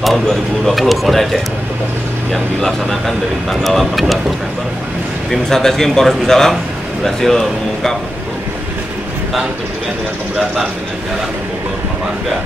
tahun 2020 Polda Aceh yang dilaksanakan dari tanggal 18 November. Tim Satreskrim Polres Busalam berhasil mengungkap tentang pencurian dengan keberatan dengan cara membobol rumah warga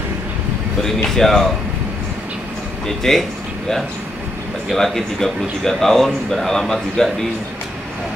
berinisial CC ya laki-laki 33 tahun beralamat juga di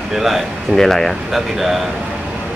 Dela ya. Jendela ya. Kita tidak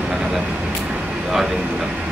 akan lagi soal yang bukan.